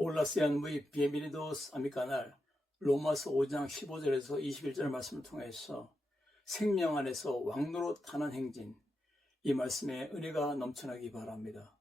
Hola sean muy bienvenidos. 로마서 5장 15절에서 21절 말씀을 통해서 생명 안에서 왕노로 타는 행진 이 말씀에 은혜가 넘쳐나기 바랍니다.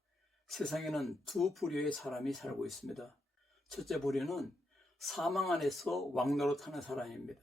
세상에는 두 부류의 사람이 살고 있습니다. 첫째 부류는 사망 안에서 왕노로 타는 사람입니다.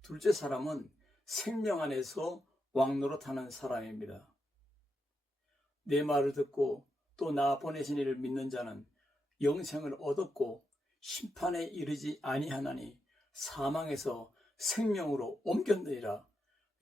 둘째 사람은 생명 안에서 왕노로 타는 사람입니다. 내 말을 듣고 또 나 보내신 이를 믿는 자는 영생을 얻었고 심판에 이르지 아니하나니 사망에서 생명으로 옮겼느니라.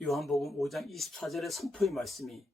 요한복음 5장 24절의 선포의 말씀이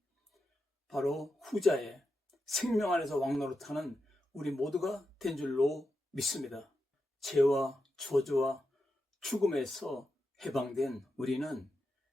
바로 후자의 생명 안에서 왕노릇하는 우리 모두가 된 줄로 믿습니다. 죄와 저주와 죽음에서 해방된 우리는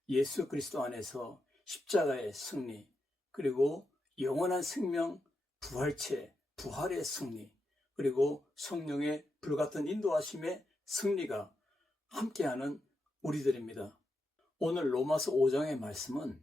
예수 그리스도 안에서 십자가의 승리 그리고 영원한 생명 부활체 부활의 승리 그리고 성령의 불같은 인도하심의 승리가 함께하는 우리들입니다. 오늘 로마서 5장의 말씀은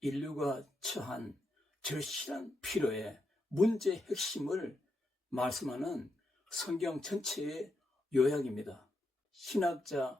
인류가 처한 절실한 필요의 문제 핵심을 말씀하는 성경 전체의 요약입니다. 신학자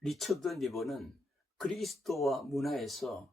리처드 니버는 그리스도와 문화에서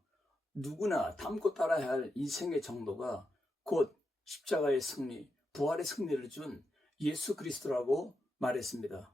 누구나 닮고 따라야 할 인생의 정도가 곧 십자가의 승리, 부활의 승리를 준 예수 그리스도라고 말했습니다.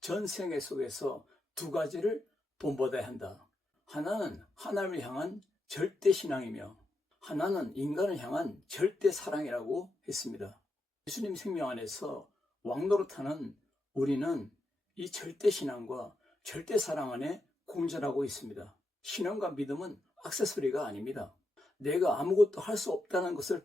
전 생애 속에서 두 가지를 본받아야 한다. 하나는 하나님을 향한 절대 신앙이며 하나는 인간을 향한 절대 사랑이라고 했습니다. 예수님 생명 안에서 왕노릇하는 우리는 이 절대 신앙과 절대 사랑 안에 공존하고 있습니다. 신앙과 믿음은 액세서리가 아닙니다. 내가 아무것도 할 수 없다는 것을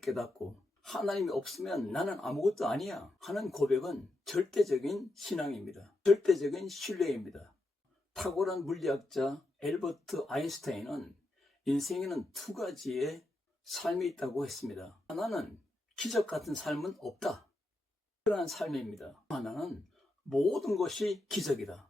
깨닫고 하나님이 없으면 나는 아무것도 아니야 하는 고백은 절대적인 신앙입니다. 절대적인 신뢰입니다. 탁월한 물리학자 엘버트 아인슈타인은 인생에는 두 가지의 삶이 있다고 했습니다. 하나는 기적 같은 삶은 없다. 그러한 삶입니다. 하나는 모든 것이 기적이다.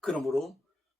그러므로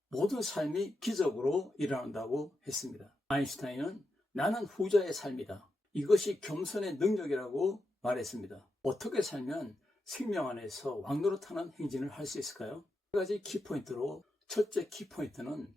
모든 삶이 기적으로 일어난다고 했습니다. 아인슈타인은 나는 후자의 삶이다. 이것이 겸손의 능력이라고 말했습니다. 어떻게 살면 생명 안에서 왕노릇하는 행진을 할 수 있을까요? 세 가지 키포인트로 첫째 키포인트는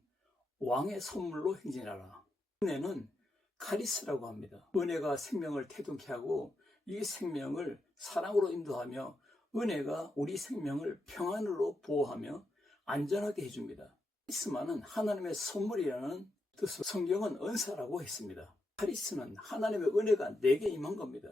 왕의 선물로 행진하라. 은혜는 카리스라고 합니다. 은혜가 생명을 태동케 하고 이 생명을 사랑으로 인도하며 은혜가 우리 생명을 평안으로 보호하며 안전하게 해줍니다. 카리스마는 하나님의 선물이라는 뜻으로 성경은 은사라고 했습니다. 카리스는 하나님의 은혜가 내게 임한 겁니다.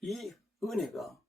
이 은혜가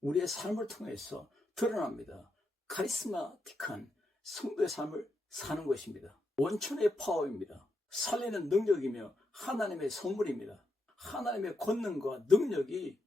우리의 삶을 통해서 드러납니다. 카리스마틱한 성도의 삶을 사는 것입니다. 원천의 파워입니다. 살리는 능력이며 하나님의 선물입니다. 하나님의 권능과 능력이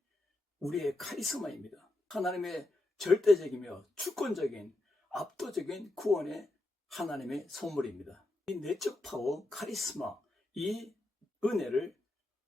우리의 카리스마입니다. 하나님의 절대적이며 주권적인 압도적인 구원의 하나님의 선물입니다. 이 내적 파워, 카리스마, 이 은혜를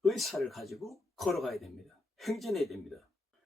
은사를 가지고 걸어가야 됩니다. 행진해야 됩니다.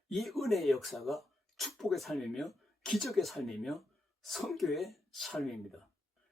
이 은혜의 역사가 축복의 삶이며 기적의 삶이며 성교의 삶입니다.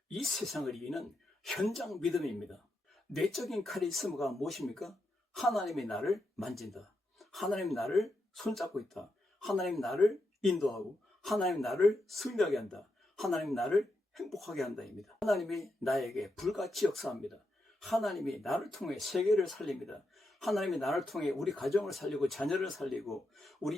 이 세상을 이기는 현장 믿음입니다. 내적인 카리스마가 무엇입니까? 하나님이 나를 만진다. 하나님 나를 손잡고 있다. 하나님 나를 인도하고 하나님 나를 승리하게 한다. 하나님 나를 행복하게 한다입니다. 하나님이 나에게 불같이 역사합니다. 하나님이 나를 통해 세계를 살립니다. 하나님이 나를 통해 우리 가정을 살리고 자녀를 살리고 우리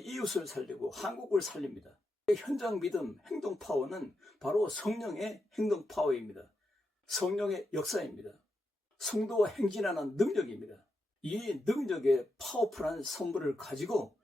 이웃을 살리고 한국을 살립니다. 현장 믿음 행동 파워는 바로 성령의 행동 파워입니다. 성령의 역사입니다. 성도와 행진하는 능력입니다. 이 능력의 파워풀한 선물을 가지고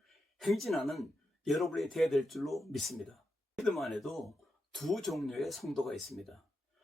행진하는 여러분이 되어야 될 줄로 믿습니다. 믿음 안에도 두 종류의 성도가 있습니다.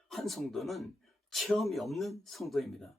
한 성도는 체험이 없는 성도입니다.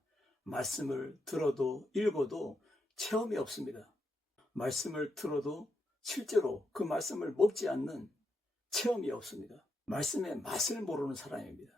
말씀을 들어도 읽어도 체험이 없습니다. 말씀을 들어도 실제로 그 말씀을 먹지 않는 체험이 없습니다. 말씀의 맛을 모르는 사람입니다.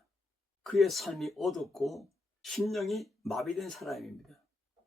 그의 삶이 어둡고 심령이 마비된 사람입니다.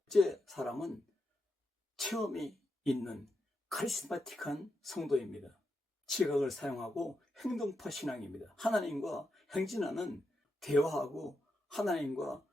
첫째 사람은 체험이 있는 카리스마틱한 성도입니다. 지각을 사용하고 행동파 신앙입니다. 하나님과 행진하는 대화하고 하나님과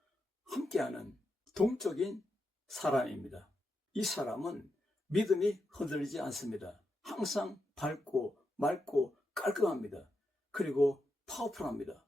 함께하는 동적인 사람입니다. 이 사람은 믿음이 흔들리지 않습니다. 항상 밝고 맑고 깔끔합니다. 그리고 파워풀합니다.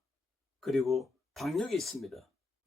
그리고 박력이 있습니다.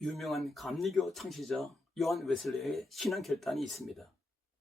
유명한 감리교 창시자 요한 웨슬레의 신앙 결단이 있습니다.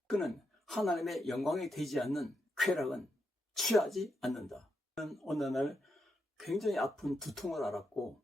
그는 하나님의 영광이 되지 않는 쾌락은 취하지 않는다. 그는 어느 날 굉장히 아픈 두통을 앓았고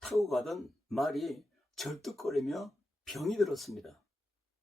타고 가던 말이 절뚝거리며 병이 들었습니다.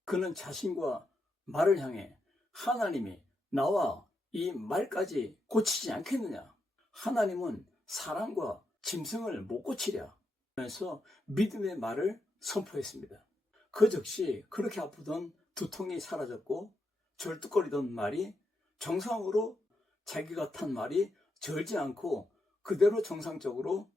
그는 자신과 말을 향해 하나님이 나와 이 말까지 고치지 않겠느냐? 하나님은 사람과 짐승을 못 고치랴. 하면서 믿음의 말을 선포했습니다. 그 즉시 그렇게 아프던 두통이 사라졌고 절뚝거리던 말이 정상으로 자기가 탄 말이 절지 않고 그대로 정상적으로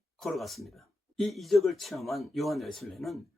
걸어갔습니다. 이 이적을 체험한 요한 웨슬레는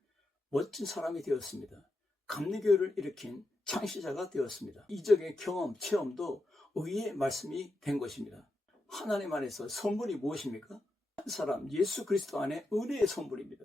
멋진 사람이 되었습니다. 감리교를 일으킨 창시자가 되었습니다. 이적의 경험, 체험도 의의 말씀이 된 것입니다. 하나님 안에서 선물이 무엇입니까? 한 사람 예수 그리스도 안에 은혜의 선물입니다.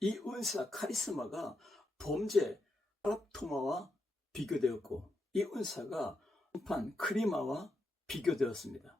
이 은사 카리스마가 범죄 아랍토마와 비교되었고 이 은사가 심판 크리마와 비교되었습니다.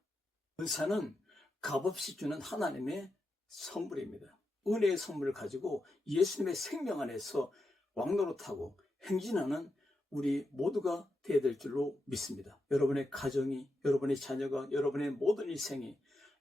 은사는 값없이 주는 하나님의 선물입니다. 은혜의 선물을 가지고 예수님의 생명 안에서 왕노릇하고 행진하는 우리 모두가 되어야 될 줄로 믿습니다. 여러분의 가정이, 여러분의 자녀가, 여러분의 모든 일생이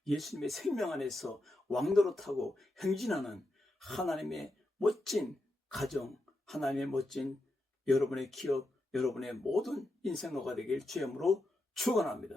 예수님의 생명 안에서 왕노릇하고 행진하는 하나님의 멋진 가정, 하나님의 멋진 여러분의 기업, 여러분의 모든 인생로가 되길 주임으로 축원합니다.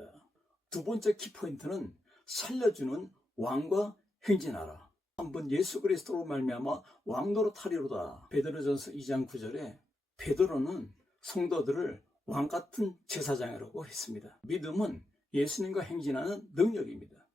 두 번째 키포인트는 살려주는 왕과 행진하라. 한번 예수 그리스도로 말미암아 왕노릇 하리로다. 베드로전서 2장 9절에 베드로는 성도들을 왕 같은 제사장이라고 했습니다. 믿음은 예수님과 행진하는 능력입니다.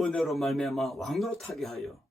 은혜로 말미암아 왕노릇 하게 하여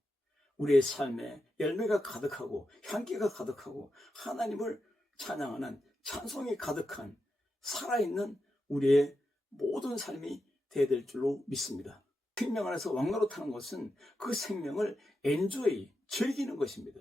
우리의 삶에 열매가 가득하고 향기가 가득하고 하나님을 찬양하는 찬송이 가득한 살아있는 우리의 모든 삶이 되어야 될 줄로 믿습니다. 생명 안에서 왕노릇하는 것은 그 생명을 엔조이 즐기는 것입니다.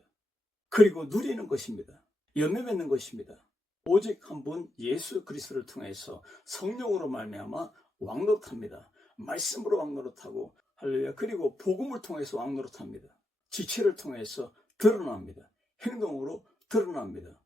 그리고 누리는 것입니다. 열매 맺는 것입니다. 오직 한 분 예수 그리스도를 통해서 성령으로 말미암아 왕노릇합니다. 말씀으로 왕노릇하고 할렐루야. 그리고 복음을 통해서 왕노릇합니다. 지체를 통해서 드러납니다. 행동으로 드러납니다.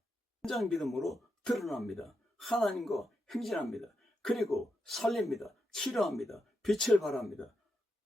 현장 믿음으로 드러납니다. 하나님과 행진합니다. 그리고 살립니다. 치료합니다. 빛을 발합니다.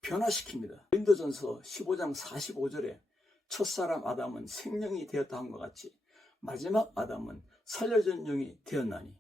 변화시킵니다. 린도전서 15장 45절에 첫사람 아담은 생명이 되었다 한 것 같이 마지막 아담은 살려준 영이 되었나니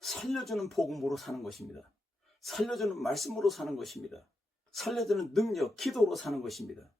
살려주는 복음으로 사는 것입니다. 살려주는 말씀으로 사는 것입니다. 살려주는 능력, 기도로 사는 것입니다.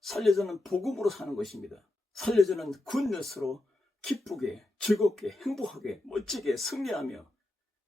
살려주는 복음으로 사는 것입니다. 살려주는 굿넷으로 기쁘게, 즐겁게, 행복하게, 멋지게 승리하며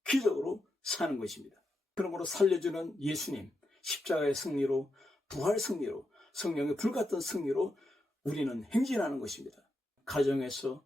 기적으로 사는 것입니다. 그러므로 살려주는 예수님, 십자가의 승리로, 부활 승리로, 성령의 불같은 승리로 우리는 행진하는 것입니다. 가정에서,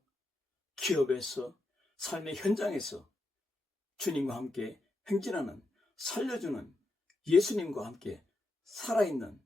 기업에서, 삶의 현장에서 주님과 함께 행진하는, 살려주는 예수님과 함께 살아있는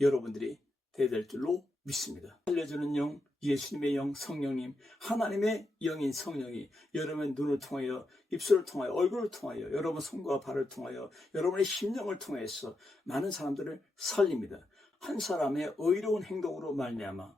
여러분들이 되어야 될 줄로 믿습니다. 살려주는 영, 예수님의 영, 성령님, 하나님의 영인 성령이 여러분의 눈을 통하여, 입술을 통하여, 얼굴을 통하여, 여러분 손과 발을 통하여, 여러분의 심령을 통해서 많은 사람들을 살립니다. 한 사람의 의로운 행동으로 말미암아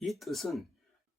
이 뜻은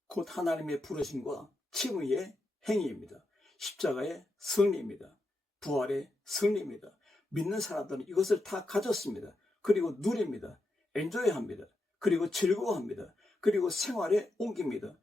곧 하나님의 부르심과 칭의의 행위입니다. 십자가의 승리입니다. 부활의 승리입니다. 믿는 사람들은 이것을 다 가졌습니다. 그리고 누립니다. 엔조이합니다. 그리고 즐거워합니다. 그리고 생활에 옮깁니다.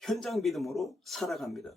현장 믿음으로 살아갑니다.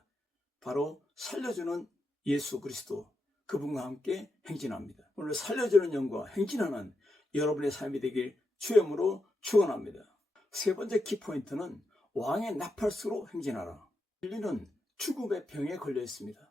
바로 살려주는 예수 그리스도 그분과 함께 행진합니다. 오늘 살려주는 영과 행진하는 여러분의 삶이 되길 주염으로 축원합니다. 세 번째 키포인트는 왕의 나팔수로 행진하라. 인류는 죽음의 병에 걸려 있습니다.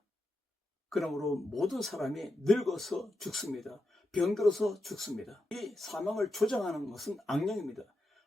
그러므로 모든 사람이 늙어서 죽습니다. 병들어서 죽습니다. 이 사망을 조장하는 것은 악령입니다.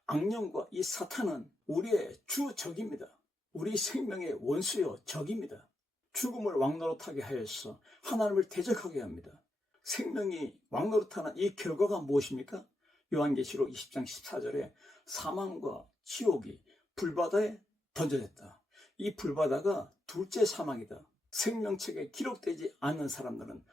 악령과 이 사탄은 우리의 주 적입니다. 우리 생명의 원수요 적입니다. 죽음을 왕노릇하게 하여서 하나님을 대적하게 합니다. 생명이 왕노릇하는 이 결과가 무엇입니까? 요한계시록 20장 14절에 사망과 지옥이 불바다에 던져졌다. 이 불바다가 둘째 사망이다. 생명책에 기록되지 않는 사람들은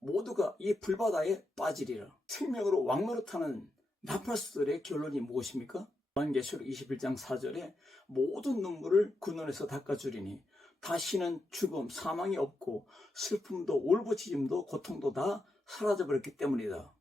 모두가 이 불바다에 빠지리라. 생명으로 왕노릇하는 나팔수들의 결론이 무엇입니까? 요한계시록 21장 4절에 모든 눈물을 그 눈에서 닦아주리니 다시는 죽음, 사망이 없고 슬픔도 울부짖음도 고통도 다 사라져버렸기 때문이다.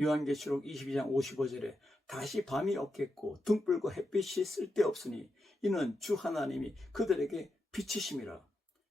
요한계시록 22장 55절에 다시 밤이 없겠고 등불과 햇빛이 쓸데없으니 이는 주 하나님이 그들에게 빛이심이라.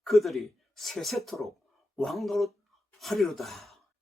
그들이 세세토록 왕노릇 하리로다.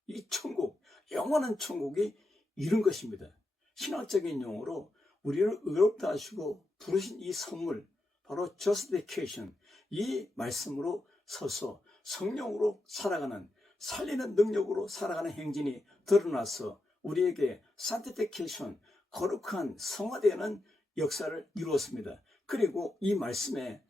이 천국, 영원한 천국이 이룬 것입니다. 신학적인 용어로 우리를 의롭다 하시고 부르신 이 선물, 바로 justification, 이 말씀으로 서서 성령으로 살아가는, 살리는 능력으로 살아가는 행진이 드러나서 우리에게 sanctification, 거룩한 성화되는 역사를 이루었습니다. 그리고 이 말씀에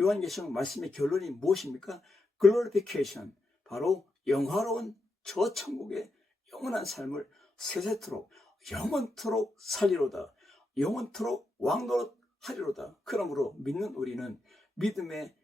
요한계시록 말씀의 결론이 무엇입니까? glorification, 바로 영화로운 저 천국의 영원한 삶을 세세토록 영원토록 살리로다. 영원토록 왕노릇 하리로다. 그러므로 믿는 우리는 믿음의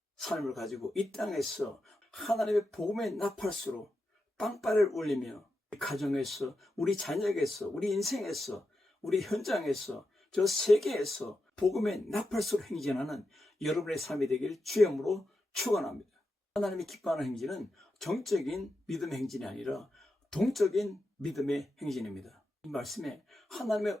삶을 가지고 이 땅에서 하나님의 복음의 나팔수로 빵빠레를 울리며 가정에서 우리 자녀에게서 우리 인생에서 우리 현장에서 저 세계에서 복음의 나팔수로 행진하는 여러분의 삶이 되길 주영으로 축원합니다. 하나님이 기뻐하는 행진은 정적인 믿음의 행진이 아니라 동적인 믿음의 행진입니다. 이 말씀에 하나님의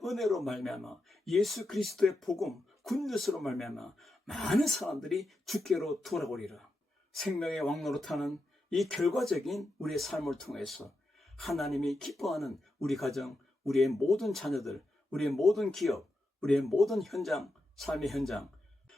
은혜로 말미암아 예수 그리스도의 복음 굿뉴스로 말미암아 많은 사람들이 주께로 돌아오리라. 생명의 왕노릇하는 이 결과적인 우리의 삶을 통해서 하나님이 기뻐하는 우리 가정, 우리의 모든 자녀들, 우리의 모든 기업, 우리의 모든 현장, 삶의 현장,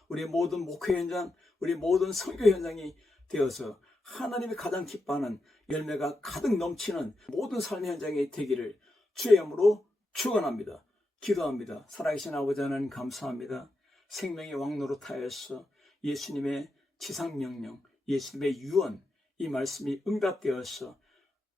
우리의 모든 목회 현장, 우리의 모든 선교 현장이 되어서 하나님이 가장 기뻐하는 열매가 가득 넘치는 모든 삶의 현장이 되기를 주의 이름으로 축원합니다. 기도합니다. 살아계신 아버지 하나님 감사합니다. 생명의 왕노릇하여서 예수님의 지상명령, 예수님의 유언 이 말씀이 응답되어서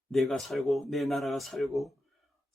내가 살고 내 나라가 살고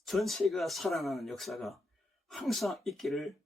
전 세계가 살아나는 역사가 항상 있기를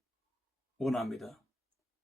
원합니다.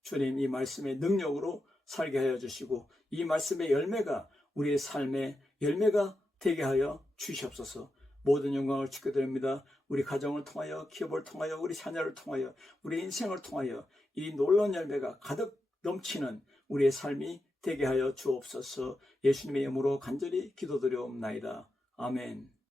주님 이 말씀의 능력으로 살게 하여 주시고 이 말씀의 열매가 우리의 삶의 열매가 되게 하여 주시옵소서. 모든 영광을 주게 됩니다. 우리 가정을 통하여 기업을 통하여 우리 자녀를 통하여 우리 인생을 통하여 이 놀라운 열매가 가득 넘치는 우리의 삶이 되게 하여 주옵소서. 예수님의 이름으로 간절히 기도드려옵나이다. 아멘.